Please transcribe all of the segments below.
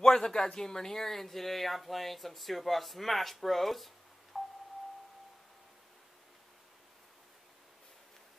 What is up guys, Gamer here, and today I'm playing some Super Smash Bros.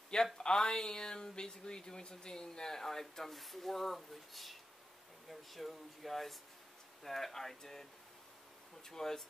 Yep, I am basically doing something that I've done before, which I never showed you guys that I did, which was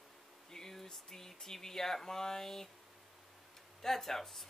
use the TV at my dad's house.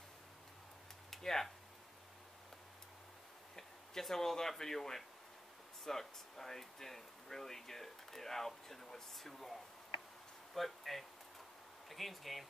Yeah. Guess how well that video went. It sucked. I didn't really get it out because it was too long. But hey, a game's game.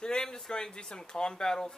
Today I'm just going to do some con battles.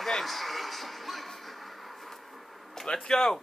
Okay, let's go.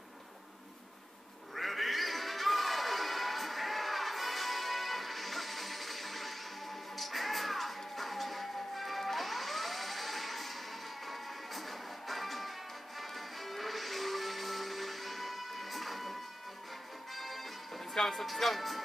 Something's coming, something's coming.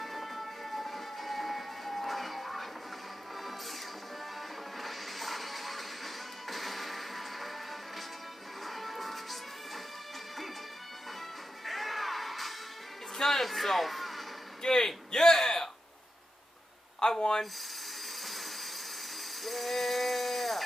Killing himself. Game. Yeah! I won. Yeah!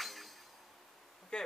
Okay.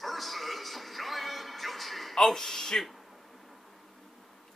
Versus Giant Yoshi. Oh shoot!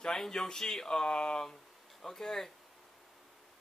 Giant Yoshi, um, okay.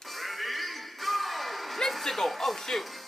Ready, go! Mystical! Oh shoot!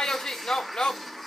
IOT. No, no.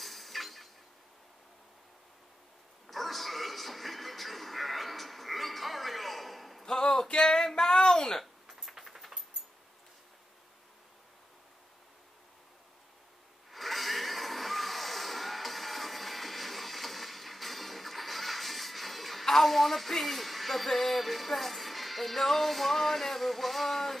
I wanna be the very best, and no one ever was.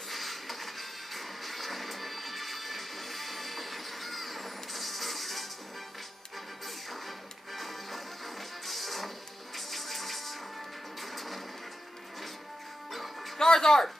Charizard!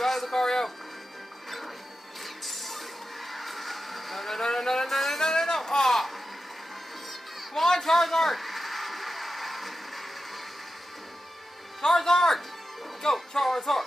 Go out of Lucario! No, no, no, no, no, no, no, no, no, no! Ah! Come on, Charizard! Charizard! Go, Charizard!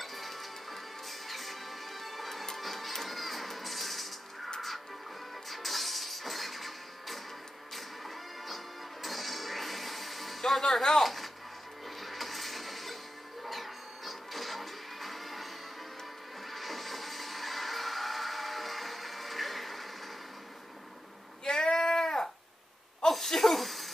Charizard, help!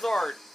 Charizard!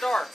star.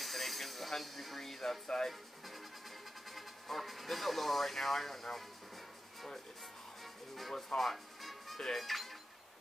Sweating today because it's 100 degrees outside. Or is it lower right now? I don't know. But it's, it was hot today.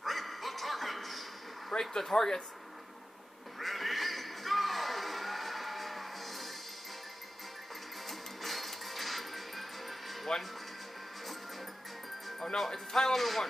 Break the targets. Break the targets. Ready, go! One. Oh no, it's a time limit one.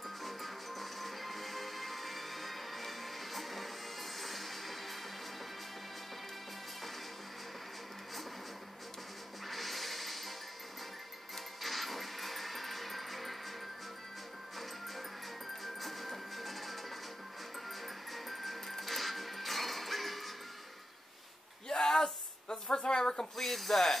Yes! That's the first time I ever completed that.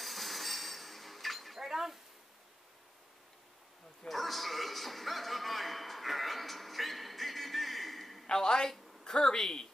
Right on. Okay. Versus Meta Knight and King Dedede. L.I. Kirby.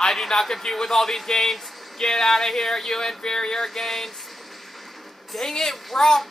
I do not compete with all these games. Get out of here, you inferior games. Dang it, Rob.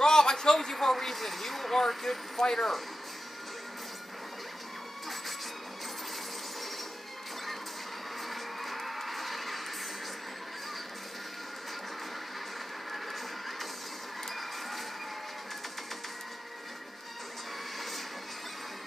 Rob, I chose you for a reason. You are a good fighter.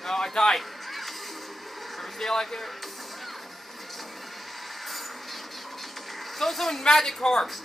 No, I died. Ever stay like it? Throw some magic cards.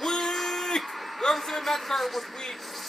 Weak. Whoever a magic card was weak.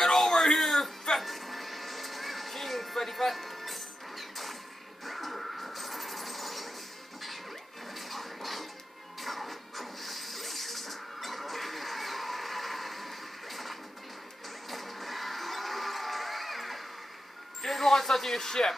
Get over here, fat King Fatty Fat. Get launched onto your ship.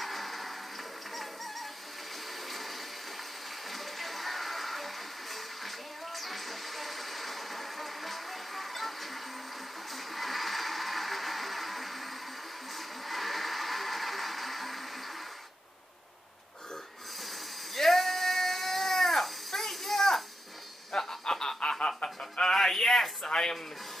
am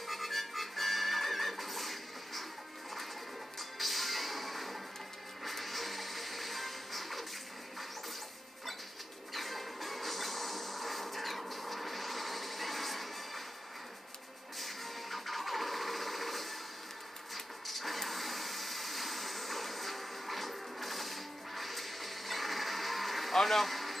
Oh no.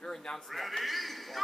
You're announcing Ready, go!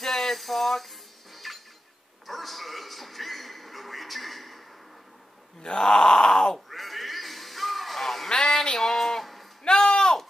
dead, Fox. Versus King Luigi. No. Ready? Go. Oh, No.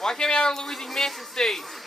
Why can't we have a Luigi Mansion stage?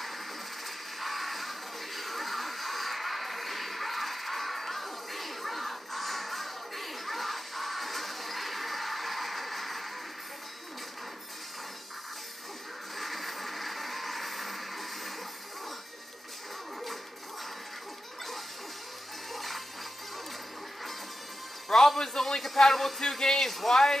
Was the only compatible two games. Why?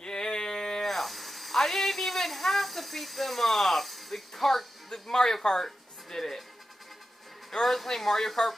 Yeah. I didn't even have to beat them up. The cart, the Mario Kart did it. You ever playing Mario Kart?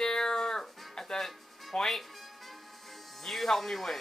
There at that point, you helped me win.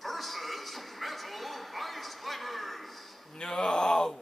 versus Metal Ice Climbers. No.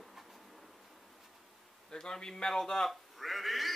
They're going to be metaled up. Ready,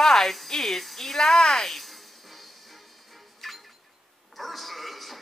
5 is alive. Versus.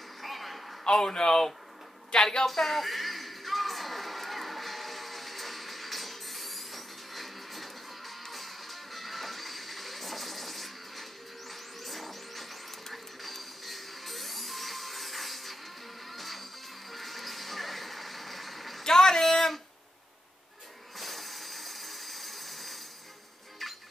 Oh no. Gotta go fast.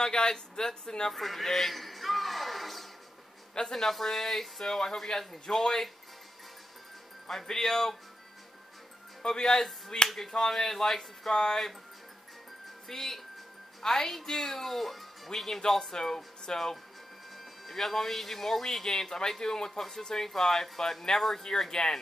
Know, guys, that's enough for today. That's enough for today. So I hope you guys enjoyed my video. Hope you guys leave a good comment, like, subscribe. See, I do Wii games also, so if you guys want me to do more Wii games, I might do them with Publisher 75, but never here again.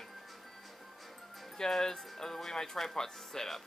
Because of the way my tripod's set up.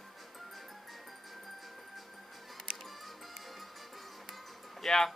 Yeah.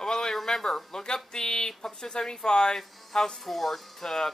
Oh, by the way, remember, look up the Puppet Show 75 house tour to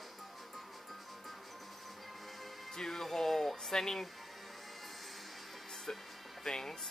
do the whole sending things.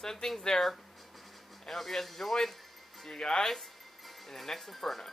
Send things there. And I hope you guys enjoyed. See you guys in the next Inferno.